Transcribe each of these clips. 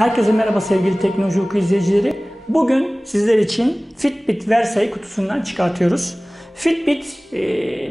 Herkese merhaba sevgili teknoloji oku izleyicileri. Bugün sizler için Fitbit Versa'yı kutusundan çıkartıyoruz. Fitbit e,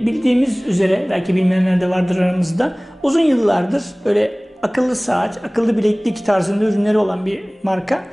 bildiğimiz üzere belki bilmeyenler de vardır aramızda. Uzun yıllardır böyle akıllı saat, akıllı bileklik tarzında ürünleri olan bir marka.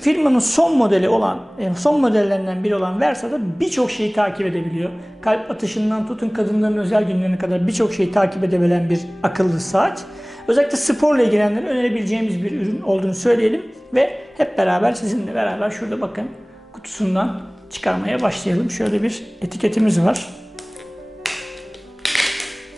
Firmanın son modeli olan, e, son modellerinden biri olan Versa'da birçok şeyi takip edebiliyor. Kalp atışından tutun kadınların özel günlerine kadar birçok şeyi takip edebilen bir akıllı saat. Özellikle sporla ilgilenenlere önerebileceğimiz bir ürün olduğunu söyleyelim ve hep beraber sizinle beraber şurada bakın kutusundan çıkarmaya başlayalım. Şöyle bir etiketimiz var.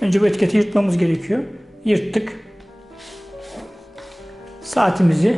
Önce bu etiketi yırtmamız gerekiyor. Yırttık. Saatimizi,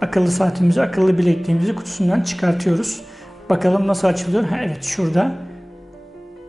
akıllı saatimizi, akıllı bilekliğimizi kutusundan çıkartıyoruz. Bakalım nasıl açılıyor. Ha, evet şurada.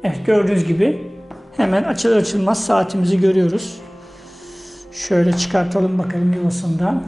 Evet gördüğünüz gibi hemen açılır açılmaz saatimizi görüyoruz. Şöyle çıkartalım bakalım yuvasından.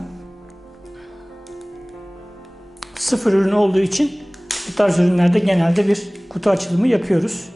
Sıfır ürün olduğu için bu tarz ürünlerde genelde bir kutu açılımı yapıyoruz.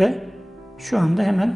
Ve şu anda hemen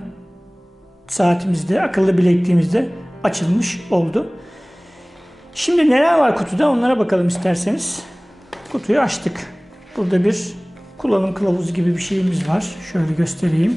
saatimizde, akıllı bilekliğimizde açılmış oldu. Şimdi neler var kutuda onlara bakalım isterseniz. Kutuyu açtık. Burada bir kullanım kılavuzu gibi bir şeyimiz var. Şöyle göstereyim.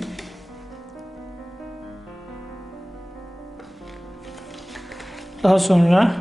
Daha sonra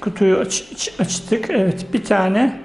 kutuyu aç, aç, açtık. Evet bir tane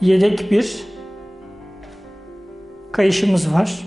yedek bir kayışımız var.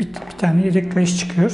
Bir, bir tane yedek kayış çıkıyor.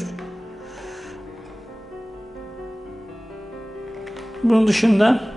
Bunun dışında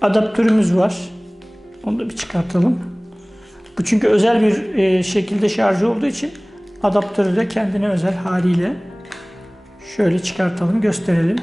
adaptörümüz var. Onu da bir çıkartalım. Bu çünkü özel bir e, şekilde şarjı olduğu için adaptörü de kendine özel haliyle şöyle çıkartalım, gösterelim.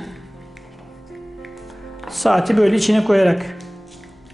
Saati böyle içine koyarak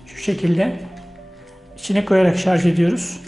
şu şekilde içine koyarak şarj ediyoruz.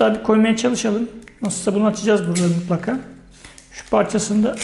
Bir koymaya çalışalım. Nasılsa bunu açacağız burada mutlaka. Şu parçasını da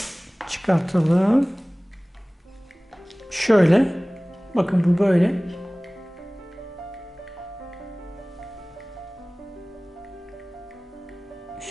çıkartalım. Şöyle. Bakın bu böyle.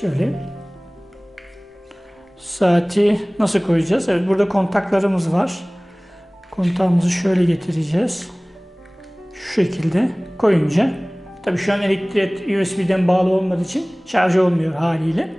Şöyle. Saati nasıl koyacağız? Evet burada kontaklarımız var. Kontağımızı şöyle getireceğiz. Şu şekilde koyunca tabi şu an elektrik USB'den bağlı olmadığı için şarj olmuyor haliyle.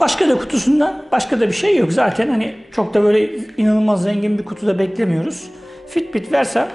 Başka da kutusundan başka da bir şey yok. Zaten hani çok da böyle inanılmaz zengin bir kutuda beklemiyoruz. Fitbit Versa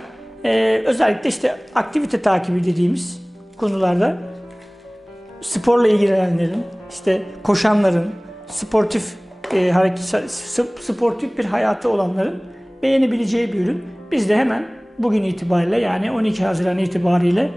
e, özellikle işte aktivite takibi dediğimiz konularda sporla ilgilenenlerin, işte koşanların, sportif e, hareket, sportif bir hayatı olanların beğenebileceği bir ürün. Biz de hemen bugün itibariyle yani 12 Haziran itibariyle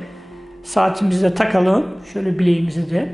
saatimizde takalım. Şöyle bileğimizi de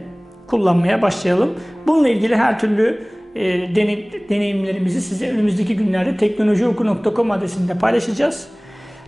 kullanmaya başlayalım. Bununla ilgili her türlü e, deney, deneyimlerimizi size önümüzdeki günlerde teknolojioku.com adresinde paylaşacağız.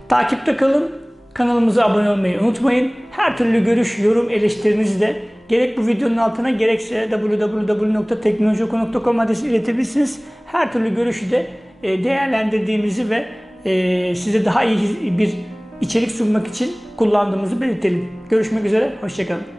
Takipte kalın. Kanalımıza abone olmayı unutmayın. Her türlü görüş, yorum, eleştirinizi de gerek bu videonun altına gerekse www.teknolojioku.com adresi iletebilirsiniz. Her türlü görüşü de e, değerlendirdiğimizi ve e, size daha iyi bir içerik sunmak için kullandığımızı belirtelim. Görüşmek üzere, hoşçakalın.